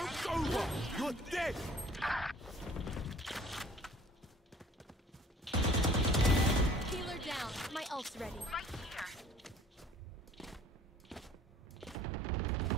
Joke's over! You're dead! Healer down. My ult's ready. Right here.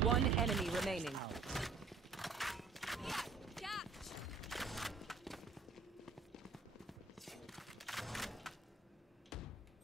One enemy remaining. Catch.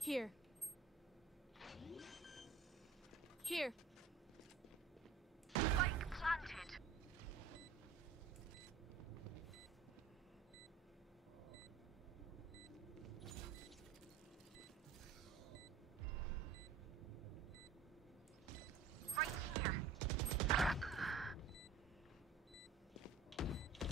Here. Here.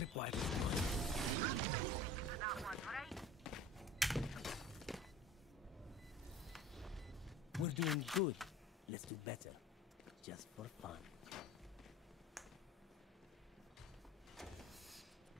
Tripwire. We're doing good. Let's do better. Just for fun.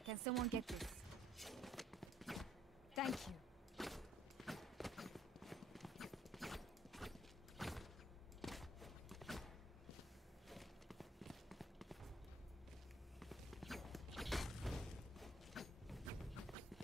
Can someone get this? Thank you.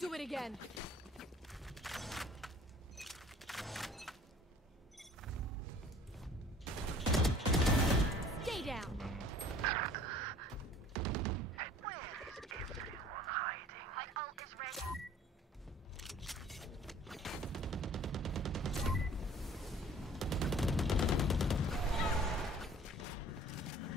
Do it again.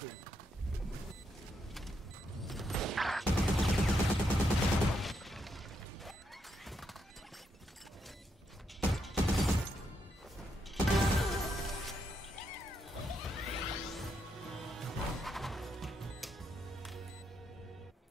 Reloading.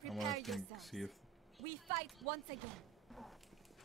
I See if we fight once again.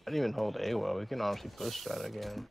I didn't even hold A well. We can honestly push that again.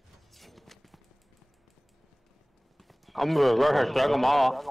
I'm gonna reverse her, drag them all.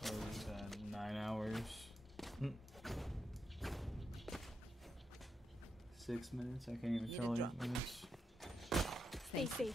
what was that, nine hours? Hmm. Six minutes? I can't even Need tell minutes. Stay safe.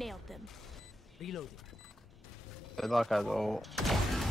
Nailed them. Reloading. Deadlock has ult. Night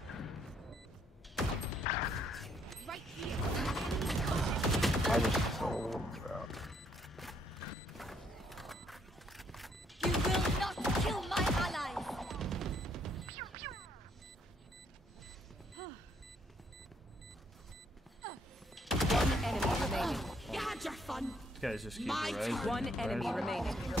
just keep My rising. turn. One enemy remaining. We're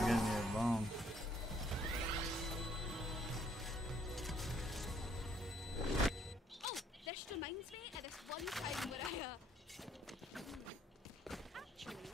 getting a bomb. Oh, this reminds me of this one time where I, uh... Actually...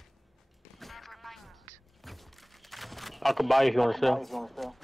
Never mind. I could buy if you want to sell.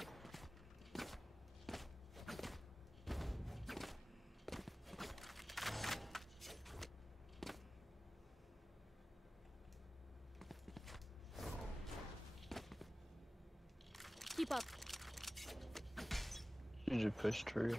Keep up. You just tree.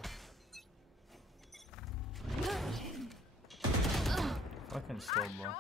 Fucking slow ball.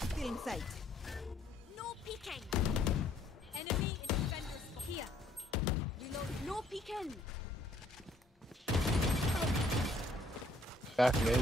Still in sight. No peeking. Enemy in defender spot. Here. Reload. No peeking. Back mid.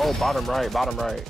Oh, bottom right, bottom right.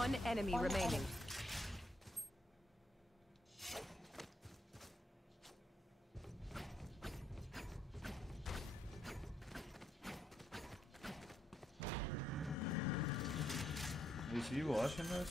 One enemy remaining. Lucy, you watching this?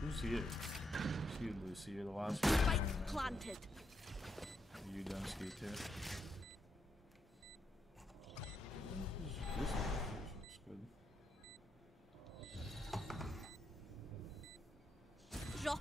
Who's here? It's you, Lucy. You're the last one. Spike here, man. planted. You done ski too?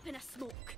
Drop in a smoke.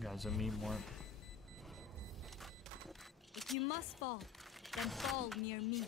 Guys, I more. If you must fall, then fall near me.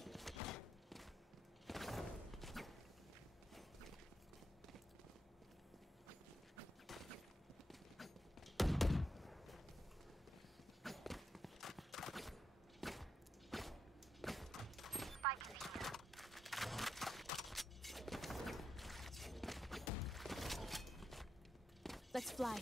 Let's fly.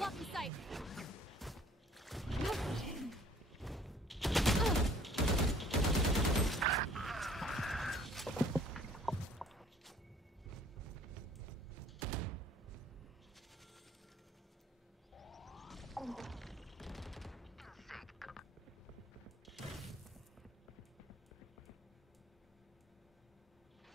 Lucky sight.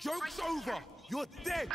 Joke's over! You're dead!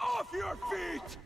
Off your feet!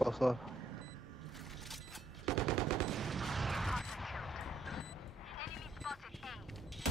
Close left.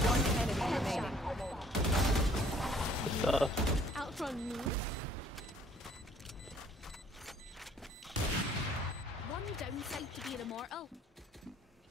One enemy remaining. Outrun me. One downside to being immortal.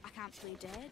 I can't play dead.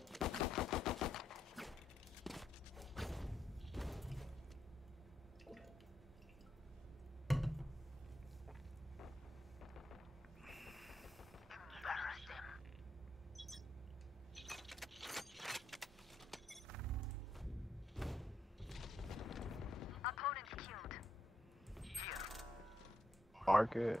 Market.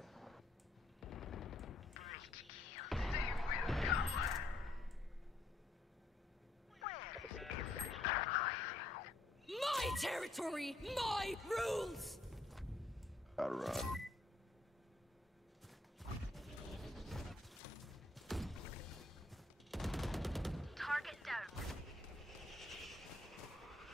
My territory, my rules! Gotta run.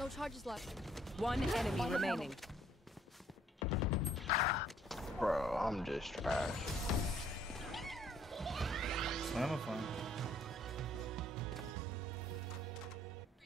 No charges left. One enemy remaining. Bro, I'm just trash. Slam a fun.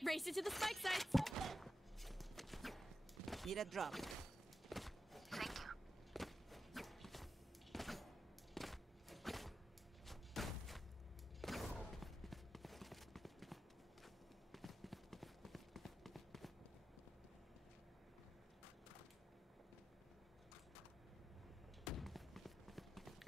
Race it to the spike sites. Need a drop.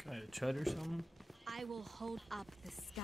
Kind of chud or something? I will hold up the sky.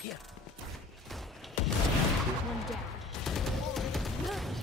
Here. One down.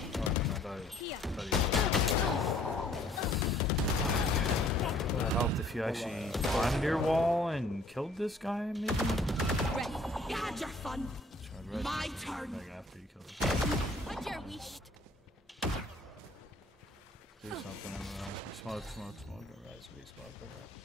I thought it- Here. I thought it- Would have helped if you actually climbed your wall and killed this guy, maybe? You had your fun. My turn. What wished. Do something in the Smoke, smoke, smoke, rise, we smoke, rise.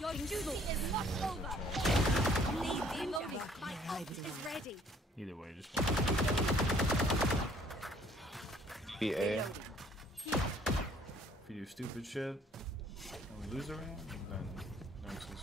Your duty is not over. Need the emoji. My is ready. Either way, just one. Be A. If you do stupid shit and we lose the round, then no excuse.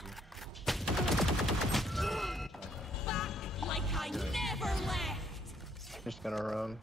Back like I never left. Just gonna run.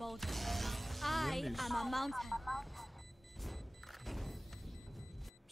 You were. I am a mountain.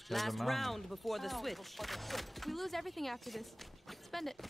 Last round oh, before the switch. We lose everything after this. Spend it.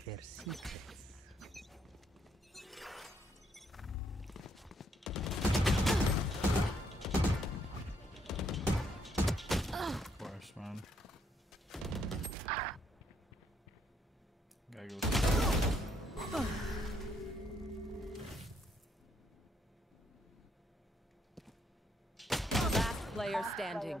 Player standing.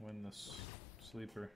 Win this. Sleeper.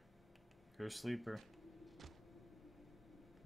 Go sleeper.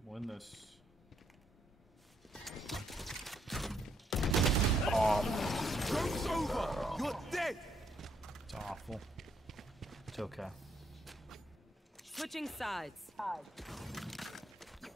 Win this. Joke's over! You're dead! It's awful. It's okay. Switching sides.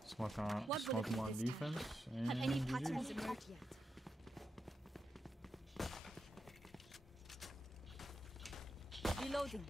Smoke on, What smoke it be them on defense. And Have any patterns emerged yet? Reloading.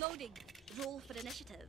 Reloading. Roll for initiative.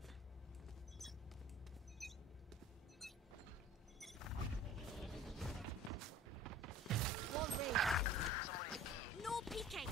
Wall raised. No peeking.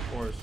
Of course.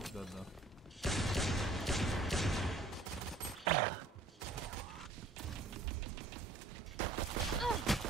He's dead though.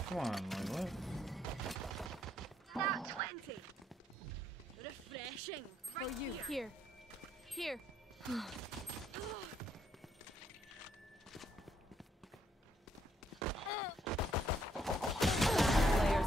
Come on, like what? That 20. Refreshing. Right Oh, you. here. Here. Here.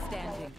Standing.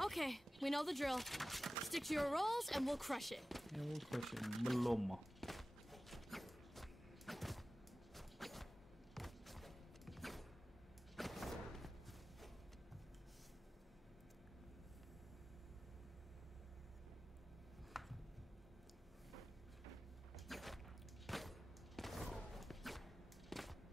Okay, we know the drill. Stick to your roles and we'll crush it. Yeah, we'll crush it. Maloma.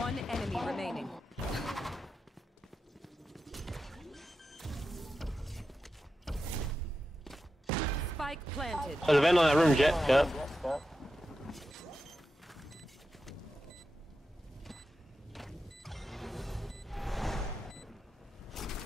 One enemy oh. remaining. Spike planted. There's a vent on that room, Jett. Yeah.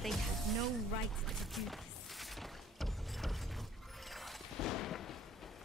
They have no right to do this.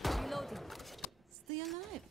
Reloading. Stay alive.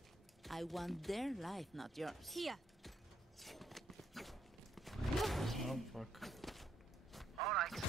I want their life, not yours. Here. Oh fuck. Alright.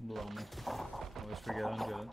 Blow me. Always forget I'm good.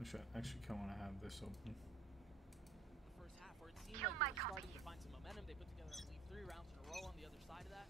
Actually, I actually kind of want to have this open. first half where it seemed like they were starting to find some momentum. They put together, I believe, three rounds in a row on the other side of that.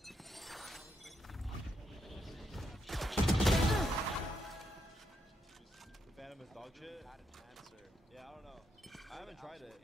The Phantom is dog shit? Had an answer. Yeah, I don't know. I haven't tried it.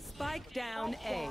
Spike down A.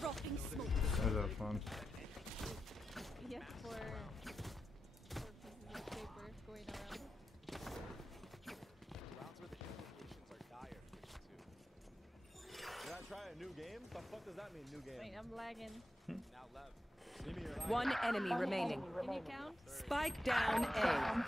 Dropping smoke. Is that fun? Yes, for, for pieces of paper going around. Rounds where the implications are dire. Too. Did I try a new game? The fuck does that mean, new game? Wait, I'm lagging. Now left. See me, you're One enemy remaining. Can you count? Spike down A. Nine.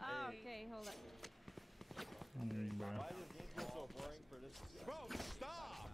Oh, okay, hold up. Mm, bro. Why does this game so boring for this? Bro, stop!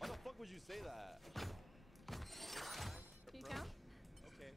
Why the fuck would you say that? Can you count? Okay.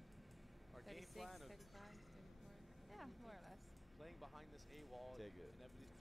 Our 36, game plan of 35, 34. Yeah, more or less. playing behind this A wall, Take it. inevitably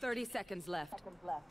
30 seconds left. Seconds left.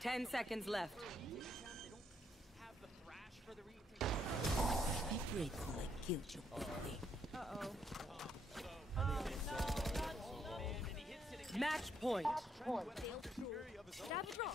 Ten seconds left. Be grateful I killed you quickly. Uh-oh. Match point. Could I have a drop?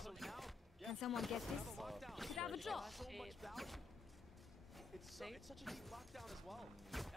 Can someone get this? Could I have a drop? It's, so, it's such a deep lockdown as well.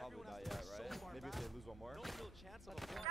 Probably Everyone not yet, be so right? far Maybe if they lose one more. No real chance of a Flush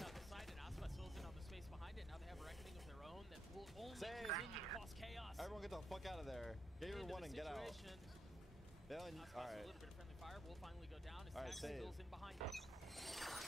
out the side and Aspas fills in on the space behind it. Now they have a reckoning of their own that will only Same. continue to cause chaos. Everyone get the fuck out of there. Get your Into one the and get out. situation. They don't- Aspas all with right. a little bit of friendly fire will finally go down as All right, save. fills in behind it.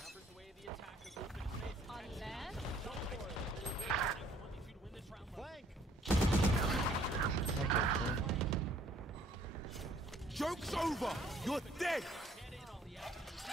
Joke's over! You're dead!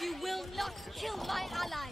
You will not kill my ally!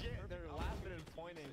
Shit, they're pointing.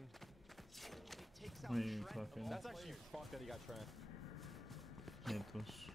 What are you fucking That's actually fucked that he got Trent. nietos?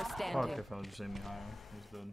Last player Fuck if I'll just aim me higher. He's dead.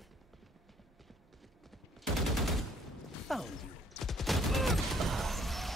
Found you.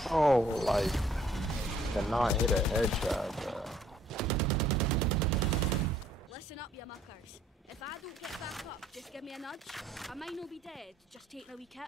Oh, like, cannot hit a headshot, bro. Listen up, you muckers. If I don't get back up, just give me a nudge. I might not be dead, just taking a wee kip.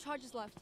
charges left.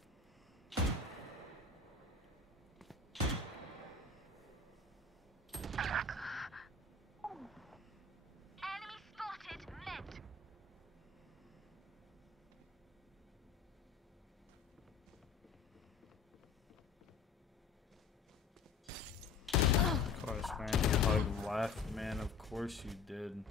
Man. You hugged left, man. Of course you did.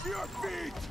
Off your feet! Of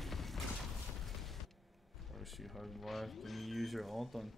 course you hug left and you use your ult on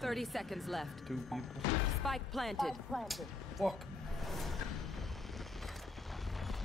30 seconds left. two people. Spike planted. Fuck.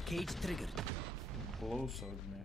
Cage triggered. Blow sucked me.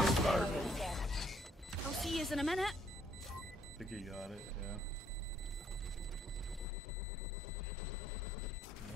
I'll see you in a minute. I think he got it, yeah.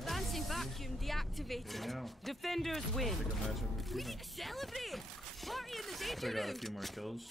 Dancing vacuum deactivated. Yeah. Defenders win. Take a match every We need to celebrate. Party in the I danger got a few more kills.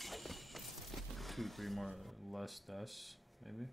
Two, three more less deaths, maybe.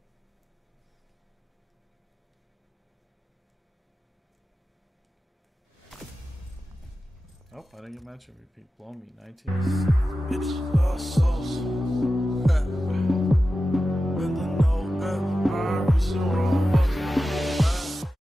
Oh, I didn't get match MVP. Blow me. 19. It's lost souls. The no F, I wrong.